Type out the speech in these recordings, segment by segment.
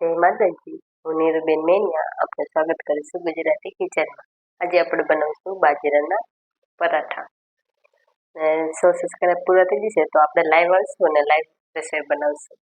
જય માતાજી. હું નીરુબેન મેનિયા, આપનું સ્વાગત કરીશું ગુજરાતી કિચનમાં. આજે આપણે બનાવીશું બાજરાના પરાઠા. સો સબસ્ક્રાઈબ પૂરા થઈ જશે તો આપણે લાઈવ આવશું અને લાઈવ રેસીપી બનાવશું.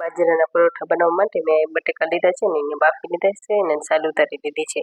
બાજરાના પરોઠા બનાવવા માટે મેં બટેકા લીધા છે ને એને બાફી લીધા છે અને સાલ ઉતારી લીધી છે.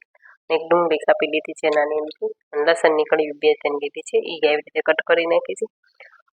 એક ડુંગળી કાપી લીધી છે નાની એમથી. અને લસણની બે ત્રણ લીધી છે. એ એવી રીતે કટ કરી નાખી છે.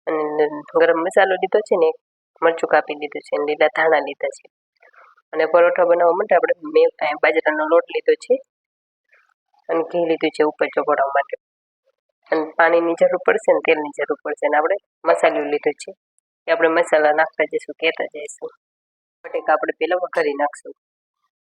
અને ગરમ મસાલો લીધો છે ને મરચું કાપી લીધું છે અને લીલા ધાણા લીધા છે. અને પરોઠા બનાવવા માટે આપણે મેં બાજરાનો લોટ લીધો છે અને ઘી લીધું છે ઉપર ચોપડવા માટે. અને પાણીની જરૂર પડશે ને તેલની જરૂર પડશે અને આપણે મસાલો લીધો છે. એ આપણે મસાલા નાખતા જઈશું, કહેતા જઈશું. બટેકા આપણે પહેલાં વઘારી નાખશું.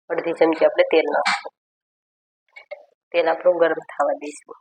અડધી ચમચી આપણે તેલ નાખશું. તેલ આપણું ગરમ થવા દઈશું.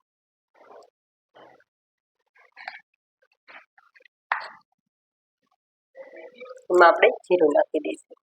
એમાં આપણે જીરું નાખી દઈશું.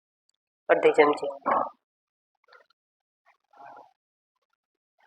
અડધી ચમચી.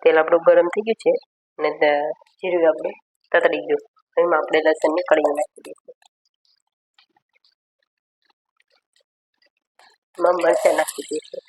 તેલ આપણું ગરમ થઈ ગયું છે અને જીરું આપણે તતડી ગયું. એમાં આપણે લસણને કળી નાખી દઈશું એમાં મરચાં નાખી દઈશું.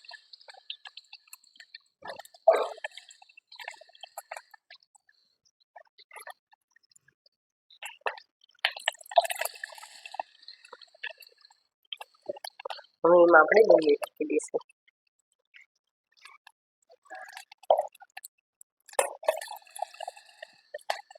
હવે આપણે ડુંગળી નાખી દઈશું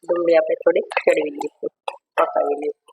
ડુંગળી આપણે થોડી ખેડવી દઈશું પકાવી લઈશું.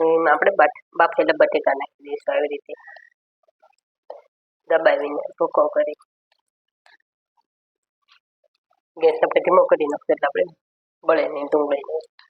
એમાં આપણે બાફેલા બટેકા નાખી દઈશું આવી રીતે. દબાવીને ભૂકો કરી. ગેસ આપણે ધીમો કરી નાખશું એટલે આપણે બળે નહીં ડુંગળી નહીં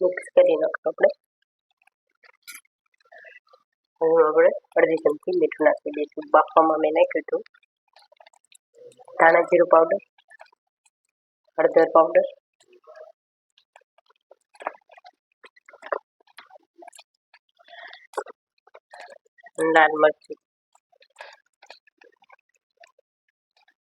મિક્સ કરી નાખશું આપણે હું આપણે અડધી ચમચી મીઠું નાખી દઈશું. બાફવામાં મેં નાખ્યું હતું. ધાણા જીરું પાવડર હળદર પાવડર લાલ મરચું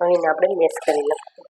અહીં આપણે મેસ કરી નાખશું.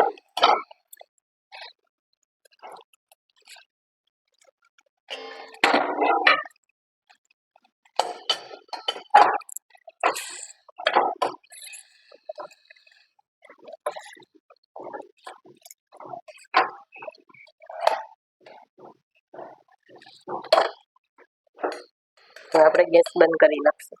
હવે આપણે ગેસ બંધ કરી નાખશું.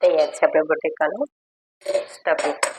તૈયાર છે આપણે બટેકાનું સ્ટફિંગ.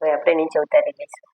હવે આપણે નીચે ઉતારી લઈશું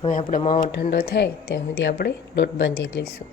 હવે આપણે માવો ઠંડો થાય, ત્યાં સુધી આપણે લોટ બાંધી લઈશું.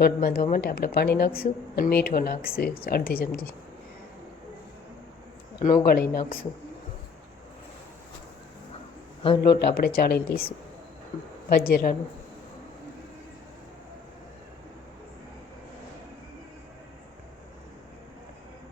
લોટ બાંધવા માટે આપણે પાણી નાખશું અને મીઠો નાખશું અડધી ચમચી. અને ઉગાળી નાખશું. હવે લોટ આપણે ચાળી લઈશું, બાજરાનું.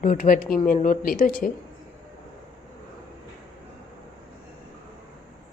દોઢ વાટકી મેં લોટ લીધો છે.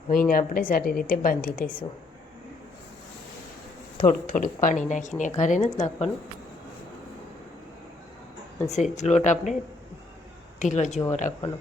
હવે એને આપણે સારી રીતે બાંધી દઈશું. થોડુંક થોડુંક પાણી નાખીને ઘરે નથી નાખવાનું. સેજ લોટ આપણે ઢીલો જેવો રાખવાનો.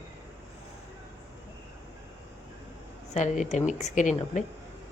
સારી રીતે મિક્સ કરીને આપણે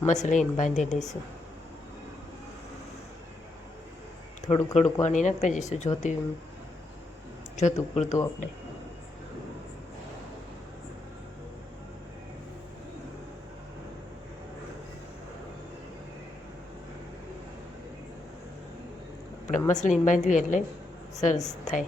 મસળીને બાંધી લઈશું. થોડુંક થોડુંક પાણી નાખતા જઈશું, જોતી, જોતું પૂરતું આપણે. આપણે મસળીને બાંધવી એટલે સરસ થાય.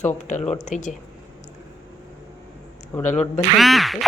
સોફ્ટ લોટ થઈ જાય. આપણા લોટ ગયો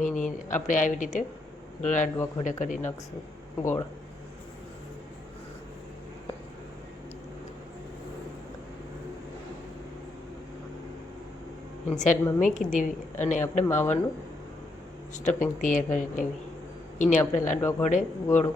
છે. એની આપણે આવી રીતે લાડવા ઘોડે કરી નાખશું ગોળ. એની સાઈડમાં મેકી દેવી અને આપણે માવાનું સ્ટફિંગ તૈયાર કરી લેવી. એને આપણે લાડવા ઘોડે ગોળ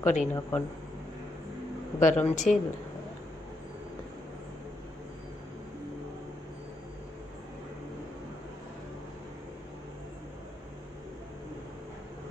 કરી નાખવાનું. ગરમ છે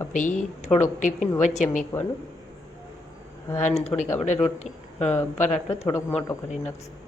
આપણે એ થોડોક ટિફિન વચ્ચે મૂકવાનું. આને થોડીક આપણે રોટી પરાઠો થોડોક મોટો કરી નાખશું.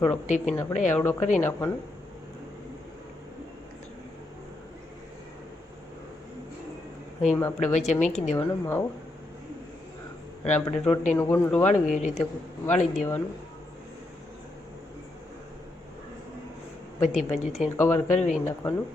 થોડોક ટિફિન આપણે એવડો કરી નાખવાનો. એમાં આપણે વચ્ચે મૂકી દેવાનો માવો. અને આપણે રોટલીનું ગુંડલું વાળવી, એ રીતે વાળી દેવાનું. બધી બાજુથી કવર કરી નાખવાનું.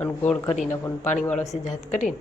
અને ગોળ કરી નાખવાનું, પાણીવાળો સિજાત કરીને.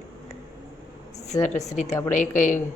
સરસ રીતે આપણે એક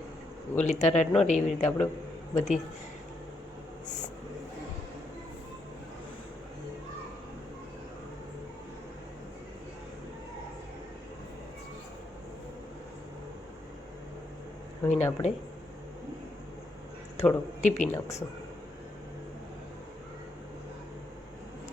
ઓલી તરાટ ન રહે એવી રીતે આપણે બધી હવે આપણે થોડોક ટીપી નાખશું.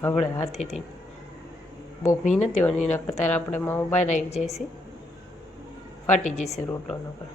હવે હાથેથી બહુ ભી નથી હોય એના કરતાં આપણે માવો બહાર આવી જાય છે. ફાટી જશે રોટલોનો પણ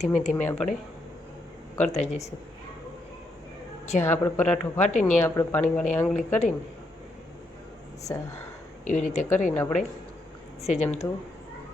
ધીમે ધીમે આપણે કરતા જઈશું. જ્યાં આપણે પરાઠો ફાટીને, આપણે પાણીવાળી આંગળી કરીને એવી રીતે કરીને આપણે સેજમતું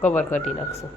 કવર કરી નાખશું.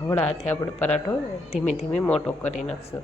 હવળા આપણે પરાઠો ધીમે ધીમે મોટો કરી નાખશું.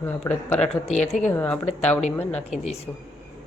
હવે આપણે પરાઠો તૈયાર થઈ ગયો, હવે આપણે તાવડીમાં નાખી દઈશું.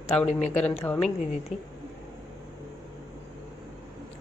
તાવડી મેં ગરમ થવા મૂકી દીધી હતી.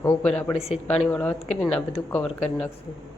ઉપર આપણે સેજ પાણીવાળો હાથ કરીને આ બધું કવર કરી નાખશું.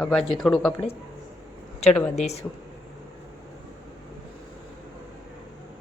આ બાજુ થોડુંક આપણે ચડવા દઈશું.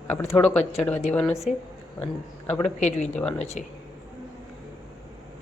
આપણે થોડોક જ ચડવા દેવાનો છે અને આપણે ફેરવી લેવાનો છે.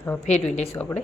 હવે ફેરવી લઈશું આપણે.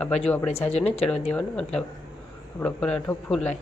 આ બાજુ આપણે જાજોને ચડવા દેવાનો એટલે આપણો પરાઠો ફૂલાય.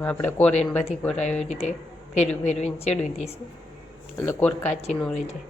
આપણે કોરેન બધી કોર એવી રીતે ફેરવી ફેરવીને ચડવી દઈશું. એટલે કોર કાચી ન રહી જાય.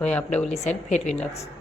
હવે આપણે ઓલી સાઈડ ફેરવી નાખશું.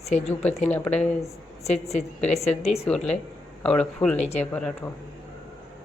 સેજ ઉપરથી આપણે સેજ સેજ પ્રેશર દઈશું એટલે આપણે ફૂલ લઈ જાય પરાઠો.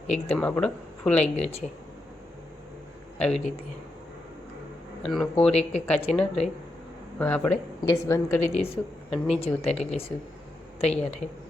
એકદમ આપણો ફૂલાઈ ગયો છે. આવી રીતે. અને કોર એક કાચી ન રહી. હવે આપણે ગેસ બંધ કરી દઈશું અને નીચે ઉતારી લઈશું. તૈયાર છે.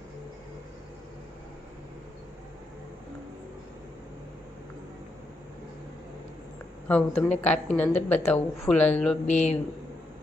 હા, હું તમને કાપીને અંદર બતાવું. ફૂલાયેલો બે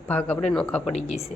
ભાગ આપણે નોખા પડી જશે.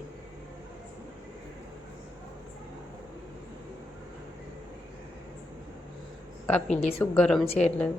કાપી લઈશું. ગરમ છે એટલે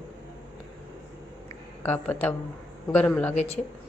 કાપતા ગરમ લાગે છે.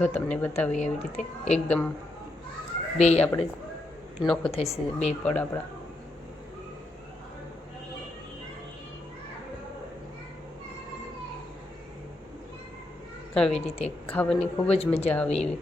જો તમને બતાવીએ એવી રીતે. એકદમ બે આપણે નોખો થશે બે પડ આપણા. આવી રીતે ખાવાની ખૂબ જ મજા આવે એવી.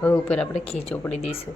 હવે ઉપર આપણે ખીચ પડી દઈશું.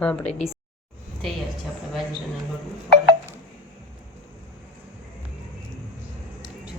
આપણે ડીશ તૈયાર છે આપણે બાજરાના લોટનું.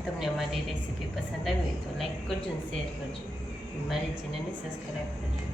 તમને અમારી રેસીપી પસંદ આવી હોય તો લાઈક કરજો અને શેર કરજો. મારી ચેનલને સબસ્ક્રાઈબ કરજો.